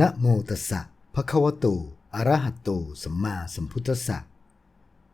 นะโมตัสสะภะคะวะโตอะระหะโตสัมมาสัมพุทธัสสะ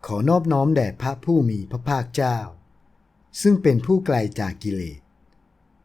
ขอนอบน้อมแด่พระผู้มีพระภาคเจ้า ซึ่งเป็นผู้ไกลจากกิเลส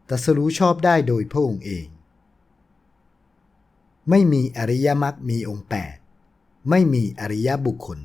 ตัสรู้ชอบได้โดยพระองค์เอง ไม่มีอริยมรรคมีองค์แปดไม่มีอริยบุคคล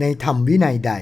ในธรรมวินัยใด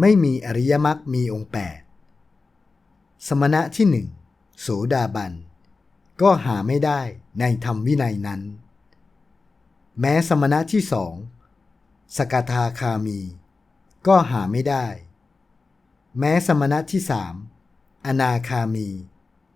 ไม่มีอริยมรรคมีองค์แปดสมณะที่หนึ่งโสดาบัน ก็หาไม่ได้ในธรรมวินัยนั้น แม้สมณะที่สองสกทาคามี ก็หาไม่ได้ แม้สมณะที่สามอนาคามี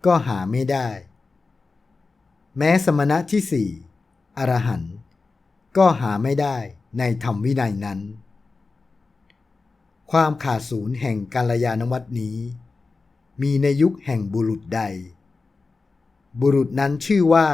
ก็หาไม่ได้ แม้สมณะที่สี่อรหันต์ก็หาไม่ได้ในธรรมวินัยนั้น ความขาดศูนย์แห่งกาลยานวัตนี้ มีในยุคแห่งบุรุษใด บุรุษนั้นชื่อว่า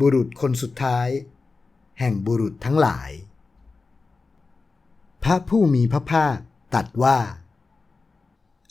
บุรุษคนสุดท้าย แห่งบุรุษทั้งหลาย พระผู้มีพระภาคตรัดว่า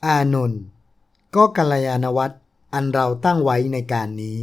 อานนท์ก็กัลยาณวัตรอันเราตั้งไว้ในการนี้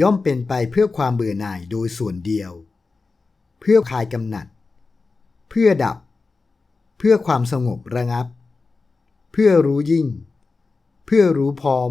ย่อมเป็นไปเพื่อความเบื่อหน่ายโดยส่วนเดียว เพื่อคลายกำหนัด เพื่อดับ เพื่อความสงบระงับ เพื่อรู้ยิ่ง เพื่อรู้พร้อม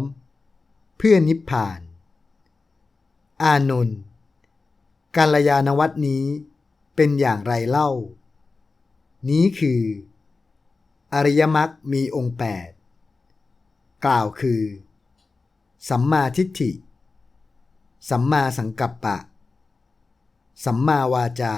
พื่อนิพพาน อานนท์กัลยาณวัตนี้เป็นอย่างไรเล่า นี้คือ อริยมรรคมีองค์แปดกล่าวคือ สัมมาทิฏฐิ สัมมาสังกัปปะ สัมมาวาจา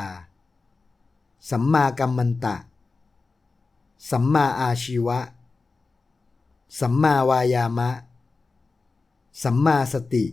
สัมมากัมมันตะ สัมมาอาชีวะ สัมมาวายามะ สัมมาสติ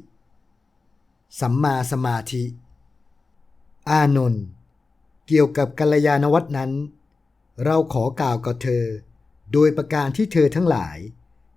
สัมมาสมาธิ อานนท์เกี่ยวกับกัลยาณวัตรนั้น เราขอกล่าวกับเธอ โดยประการที่เธอทั้งหลาย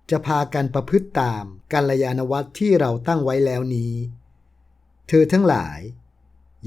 จะพากันประพฤติตามกัลยาณวัตรที่เราตั้งไว้แล้วนี้ เธอทั้งหลาย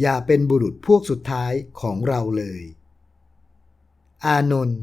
อย่าเป็นบุรุษพวกสุดท้ายของเราเลย อานนท์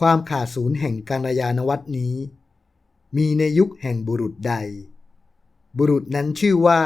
ความขาดศูนย์แห่งกัลยาณวัตรนี้ มีในยุคแห่งบุรุษใด บุรุษนั้นชื่อว่า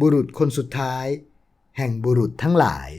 บุรุษคนสุดท้าย แห่งบุรุษทั้งหลาย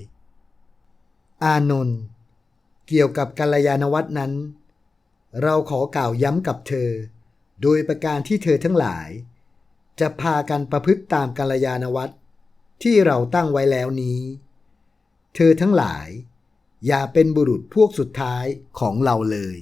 อานนท์เกี่ยวกับกัลยาณวัตนั้น เราขอกล่าวย้ำกับเธอ โดยประการที่เธอทั้งหลาย จะพากันประพฤติตามกัลยาณวัตที่เราตั้งไว้แล้วนี้ เธอทั้งหลาย อย่าเป็นบุรุษพวกสุดท้ายของเราเลย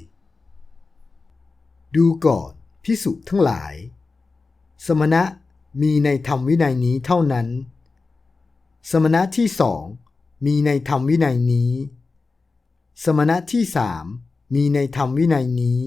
ดูก่อน พิสุทั้งหลาย สมณะมีในธรรมวินัยนี้เท่านั้น สมณะที่สองมีในธรรมวินัยนี้ สมณะที่สามมีในธรรมวินัยนี้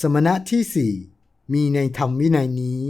สมณะที่สี่มีในธรรมวินัยนี้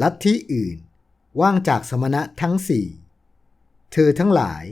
ลัทธิอื่นว่างจากสมณะทั้งสี่เธอทั้งหลาย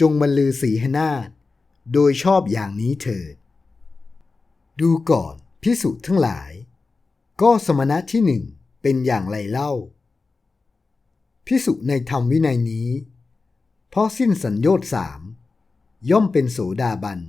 จงบรรลือสีหนาฏโดยชอบอย่างนี้เถิด ดูก่อน พิสุทั้งหลาย ก็สมณะที่หนึ่งเป็นอย่างไรเล่า พิสุในธรรมวินัยนี้ เพราะสิ้นสัญญต์สามย่อมเป็นโสดาบัน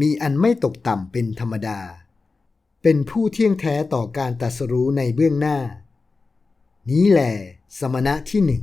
มีอันไม่ตกต่ำเป็นธรรมดา เป็นผู้เที่ยงแท้ต่อการตัสรู้ในเบื้องหน้า นี้แหลสมณะที่หนึ่ง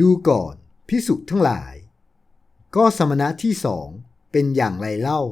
ดูก่อนพิสุทั้งหลาย ก็สมณะที่สองเป็นอย่างไรเล่า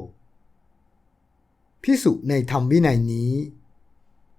พิสุในธรรมวินัยนี้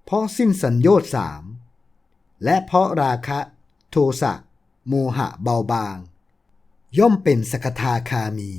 เพราะสิ้นสัญญต์สามและเพราะราคะ โทสะ โมหะเบาบาง ย่อมเป็นสกทาคามี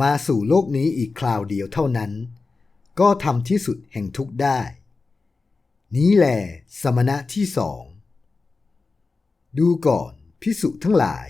มาสู่โลกนี้อีกคราวเดียวเท่านั้น ก็ทำที่สุดแห่งทุกได้ นี้แหลสมณะที่สอง ดูก่อนพิสุทั้งหลาย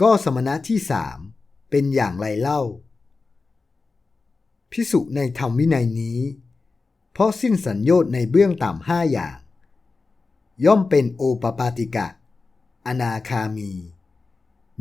ก็สมณะที่สามเป็นอย่างไรเล่า พิสุในธรรมวินัยนี้ เพราะสิ้นสัญญต์ในเบื้องต่ำห้าอย่าง ย่อมเป็นโอปปาติกะ อนาคามี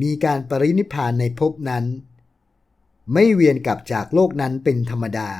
มีการปรินิพพานในภพนั้น ไม่เวียนกลับจากโลกนั้นเป็นธรรมดา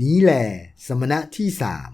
นี้แหลสมณะที่สาม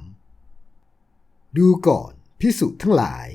ดูก่อนพิสุทั้งหลาย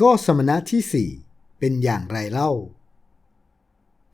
ก็สมณะที่สี่เป็นอย่างไรเล่า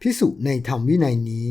พิสุในธรรมวินัยนี้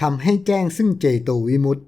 ทำให้แจ้งซึ่งเจโตวิมุตติ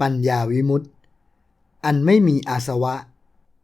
ปัญญาวิมุตติ อันไม่มีอาสวะ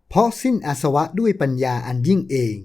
เพราะสิ้นอาสวะด้วยปัญญาอันยิ่งเอง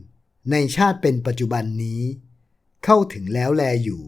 ในชาติเป็นปัจจุบันนี้ เข้าถึงแล้วแลอยู่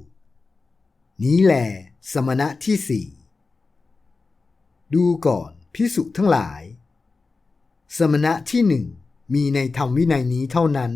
นี้แล สมณะที่สี่ดูก่อนพิสุทั้งหลาย สมณะที่หนึ่งมีในธรรมวินัยนี้เท่านั้น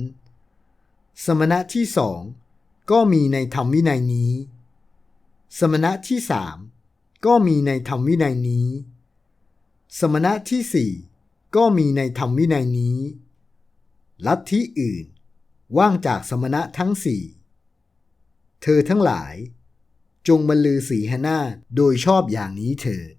สมณะที่สองก็มีในธรรมวินัยนี้ สมณะที่สามก็มีในธรรมวินัยนี้ สมณะที่สี่ก็มีในธรรมวินัยนี้ ลัทธิอื่น ว่างจากสมณะทั้งสี่ เธอทั้งหลาย จงบรรลือสีหนาโดยชอบอย่างนี้เถิด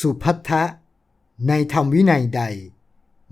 สุพัทธะ ในธรรมวินัยใด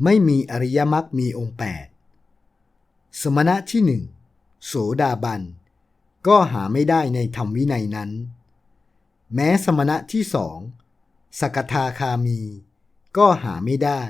ไม่มีอริยมรรคมีองค์แปด สมณะที่หนึ่งโสดาบัน ก็หาไม่ได้ในธรรมวินัยนั้น แม้สมณะที่สองสกทาคามี ก็หาไม่ได้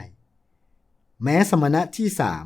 แม้สมณะที่สาม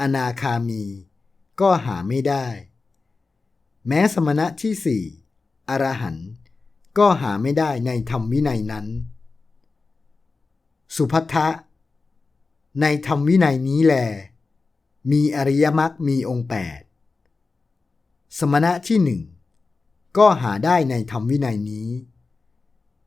อนาคามี ก็หาไม่ได้ แม้สมณะที่สี่อรหันต์ก็หาไม่ได้ในธรรมวินัยนั้น สุพัทธะในธรรมวินัยนี้แล มีอริยมรรคมีองค์แปด สมณะที่หนึ่งก็หาได้ในธรรมวินัยนี้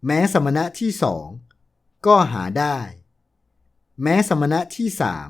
แม้สมณะที่สองก็หาได้ แม้สมณะที่สาม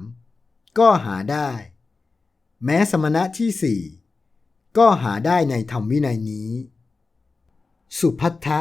ก็หาได้ แม้สมณะที่สี่ก็หาได้ในธรรมวินัยนี้ สุพัทธะ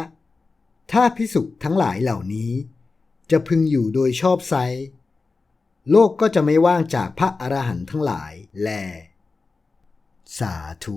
ถ้าพิสุทั้งหลายเหล่านี้ จะพึงอยู่โดยชอบไซโลกก็จะไม่ว่างจากพระอรหันต์ทั้งหลายแล สาธุ